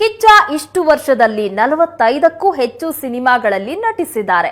ಕಿಚ್ಚ ಇಷ್ಟು ವರ್ಷದಲ್ಲಿ ನಲವತ್ತೈದಕ್ಕೂ ಹೆಚ್ಚು ಸಿನಿಮಾಗಳಲ್ಲಿ ನಟಿಸಿದ್ದಾರೆ.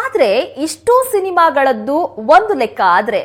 ಆದರೆ ಇಷ್ಟು ಸಿನಿಮಾಗಳದ್ದು ಒಂದು ಲೆಕ್ಕ ಆದರೆ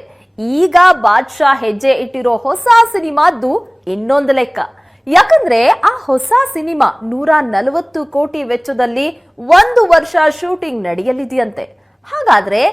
ಈಗ ಬಾದ್ಶಾ ಹೆಜ್ಜೆ ಇಟ್ಟಿರೋ ಹೊಸ ಸಿನಿಮಾದ್ದು ಇನ್ನೊಂದು ಲೆಕ್ಕ. ಯಾಕಂದ್ರೆ ಆ ಹೊಸ ಸಿನಿಮಾ ನೂರ ನಲವತ್ತು ಕೋಟಿ ವೆಚ್ಚದಲ್ಲಿ ಒಂದು ವರ್ಷ ಶೂಟಿಂಗ್ ನಡೆಯಲಿದೆಯಂತೆ. ಹಾಗಾದ್ರೆ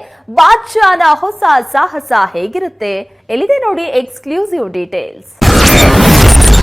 ಬಾದ್ಶಾನ ಹೊಸ ಸಾಹಸ ಹೇಗಿರುತ್ತೆ? ಎಲ್ಲಿದೆ ನೋಡಿ ಎಕ್ಸ್ಕ್ಲೂಸಿವ್ ಡೀಟೇಲ್ಸ್.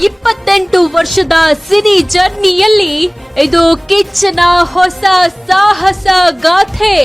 ಇಪ್ಪತ್ತೆಂಟು ವರ್ಷದ ಸಿನಿ ಜರ್ನಿಯಲ್ಲಿ ಇದು ಕಿಚ್ಚನ ಹೊಸ ಸಾಹಸ ಗಾಥೆ.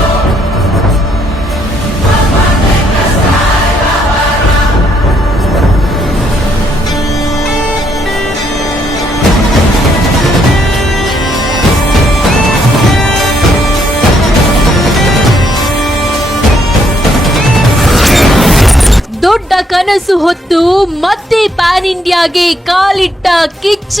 ಕನಸು ಹೊತ್ತು ಮತ್ತೆ ಪ್ಯಾನ್ ಇಂಡಿಯಾಗೆ ಕಾಲಿಟ್ಟ Kichcha.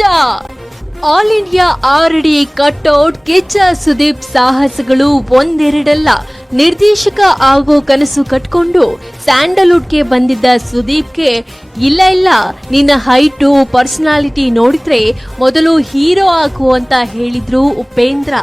All India R D cutout Kichcha Sudeep ಸಾಹಸಗಳು ಒಂದೆರಡಲ್ಲ. ನಿರ್ದೇಶಕ ಆಗೋ ಕನಸು ಕಟ್ಕೊಂಡು ಸ್ಯಾಂಡಲ್ವುಡ್ಗೆ ಬಂದಿದ್ದ ಸುದೀಪ್ಗೆ, ಇಲ್ಲ ಇಲ್ಲ, ನಿನ್ನ ಹೈಟು ಪರ್ಸನಾಲಿಟಿ ನೋಡಿದ್ರೆ ಮೊದಲು ಹೀರೋ ಆಗು ಅಂತ ಹೇಳಿದ್ರು ಉಪೇಂದ್ರ.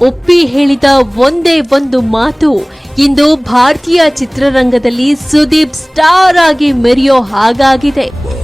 ಒಪ್ಪಿ ಹೇಳಿದ ಒಂದೇ ಒಂದು ಮಾತು. ಇಂದು ಭಾರತೀಯ ಚಿತ್ರರಂಗದಲ್ಲಿ ಸುದೀಪ್ ಸ್ಟಾರ್ ಆಗಿ ಮೆರೆಯೋ ಹಾಗಾಗಿದೆ.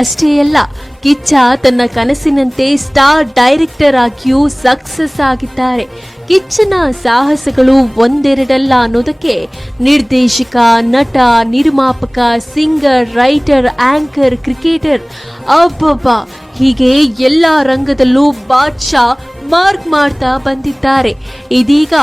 ಅಷ್ಟೇ ಅಲ್ಲ, ಕಿಚ್ಚ ತನ್ನ ಕನಸಿನಂತೆ ಸ್ಟಾರ್ ಡೈರೆಕ್ಟರ್ ಆಗಿಯೂ ಸಕ್ಸಸ್ ಆಗಿದ್ದಾರೆ. ಕಿಚ್ಚನ ಸಾಹಸಗಳು ಒಂದೆರಡಲ್ಲ ಅನ್ನೋದಕ್ಕೆ ನಿರ್ದೇಶಕ, ನಟ, ನಿರ್ಮಾಪಕ, ಸಿಂಗರ್, ರೈಟರ್, ಆಂಕರ್, ಕ್ರಿಕೆಟರ್ ಅಬ್ಬಬ್ಬ ಹೀಗೆ ಎಲ್ಲ ರಂಗದಲ್ಲೂ ಬಾದ್ಶಾ ಮಾರ್ಕ್ ಮಾಡ್ತಾ ಬಂದಿದ್ದಾರೆ. ಇದೀಗ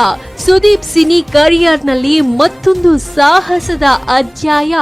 ಸುದೀಪ್ ಸಿನಿ ಕರಿಯರ್ನಲ್ಲಿ ಮತ್ತೊಂದು ಸಾಹಸದ ಅಧ್ಯಾಯ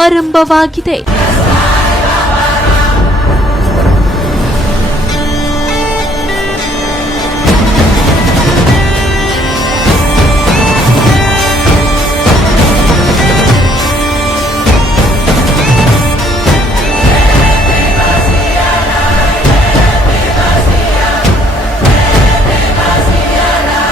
ಆರಂಭವಾಗಿದೆ.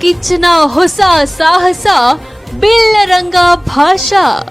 ಕಿಚ್ಚನ ಹೊಸ ಸಾಹಸ ಬಿಲ್ಲರಂಗ ಭಾಷಾ.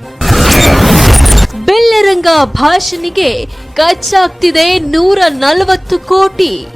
ಬಿಲ್ಲರಂಗ ಭಾಷನಿಗೆ ಖರ್ಚಾಗ್ತಿದೆ ನೂರ ನಲವತ್ತು ಕೋಟಿ.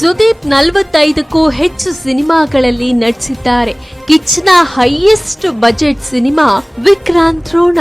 ಸುದೀಪ್ ನಲವತ್ತೈದಕ್ಕೂ ಹೆಚ್ಚು ಸಿನಿಮಾಗಳಲ್ಲಿ ನಟಿಸಿದ್ದಾರೆ. ಕಿಚ್ಚನ highest budget cinema Vikrant Rona.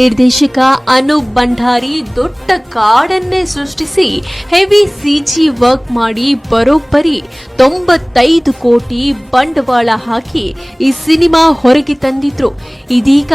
ನಿರ್ದೇಶಕ ಅನೂಪ್ ಭಂಡಾರಿ ದೊಡ್ಡ ಕಾಡನ್ನೇ ಸೃಷ್ಟಿಸಿ ಹೆವಿ ಸಿಜಿ ವರ್ಕ್ ಮಾಡಿ ಬರೋಬ್ಬರಿ ತೊಂಬತ್ತೈದು ಕೋಟಿ ಬಂಡವಾಳ ಹಾಕಿ ಈ ಸಿನಿಮಾ ಹೊರಗೆ ತಂದಿದ್ರು. ಇದೀಗ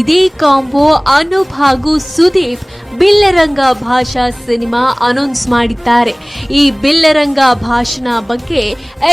ಇದೇ ಕಾಂಬೋ ಅನೂಪ್ ಹಾಗೂ ಸುದೀಪ್ ಬಿಲ್ಲರಂಗ ಭಾಷಾ ಸಿನಿಮಾ ಅನೌನ್ಸ್ ಮಾಡಿದ್ದಾರೆ. ಈ ಬಿಲ್ಲರಂಗ ಭಾಷಣ ಬಗ್ಗೆ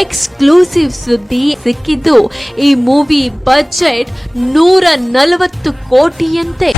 ಎಕ್ಸ್ಕ್ಲೂಸಿವ್ ಸುದ್ದಿ ಸಿಕ್ಕಿದ್ದು, ಈ ಮೂವಿ ಬಜೆಟ್ ನೂರ ನಲವತ್ತು ಕೋಟಿಯಂತೆ.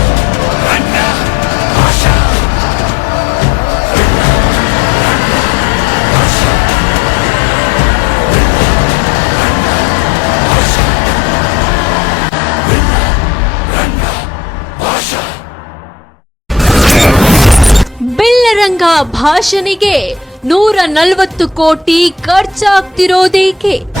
ಭಾಷಣಿಗೆ ನೂರ ನಲವತ್ತು ಕೋಟಿ ಖರ್ಚಾಗ್ತಿರೋದೇಕೆ?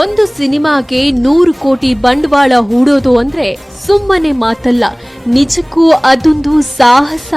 ಒಂದು ಸಿನಿಮಾಗೆ ನೂರು ಕೋಟಿ ಬಂಡವಾಳ ಹೂಡೋದು ಅಂದ್ರೆ ಸುಮ್ಮನೆ ಮಾತಲ್ಲ. ನಿಜಕ್ಕೂ ಅದೊಂದು ಸಾಹಸ.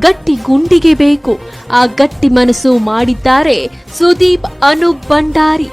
ಗಟ್ಟಿ ಗುಂಡಿಗೆ ಬೇಕು. ಆ ಗಟ್ಟಿ ಮನಸ್ಸು ಮಾಡಿದ್ದಾರೆ ಸುದೀಪ್ ಅನೂಪ್ ಭಂಡಾರಿ.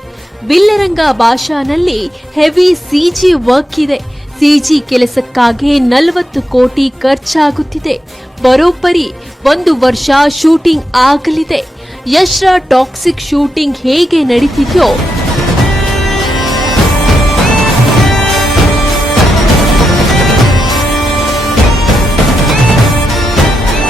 ವಿಲ್ಲರಂಗ ಭಾಷಾನಲ್ಲಿ ಹೆವಿ ಸಿಜಿ ವರ್ಕ್ ಇದೆ. ಸಿಜಿ ಕೆಲಸಕ್ಕಾಗಿ ನಲವತ್ತು ಕೋಟಿ ಖರ್ಚಾಗುತ್ತಿದೆ. ಬರೋಬ್ಬರಿ ಒಂದು ವರ್ಷ ಶೂಟಿಂಗ್ ಆಗಲಿದೆ. ಯಶ್ರ ಟಾಕ್ಸಿಕ್ ಶೂಟಿಂಗ್ ಹೇಗೆ ನಡೀತಿದೆಯೋ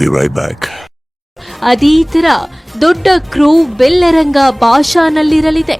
Be ರೈಟ್ ಬ್ಯಾಕ್ ಅದೇ ತರ ದೊಡ್ಡ ಕ್ರೂ ಬೆಲ್ಲರಂಗ ಭಾಷಾನಲ್ಲಿರಲಿದೆ.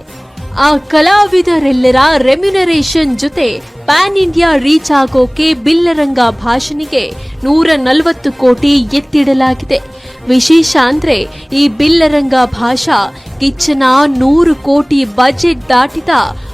ಆ ಕಲಾವಿದರೆಲ್ಲರ ರೆಮ್ಯುನರೇಷನ್ ಜೊತೆ ಪ್ಯಾನ್ ಇಂಡಿಯಾ ರೀಚ್ ಆಗೋಕೆ ಬಿಲ್ಲರಂಗ ಭಾಷಣಿಗೆ ನೂರ ನಲವತ್ತು ಕೋಟಿ ಎತ್ತಿಡಲಾಗಿದೆ. ವಿಶೇಷ ಅಂದ್ರೆ ಈ ಬಿಲ್ಲರಂಗ ಭಾಷಾ ಕಿಚ್ಚನ ನೂರು ಕೋಟಿ ಬಜೆಟ್ ದಾಟಿದ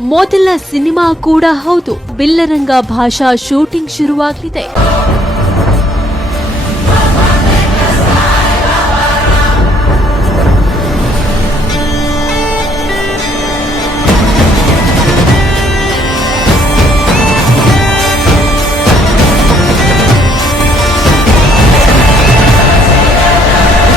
ಮೊದಲ ಸಿನಿಮಾ ಕೂಡ ಹೌದು. ಬಿಲ್ಲರಂಗ ಭಾಷಾ ಶೂಟಿಂಗ್ ಶುರುವಾಗಲಿದೆ.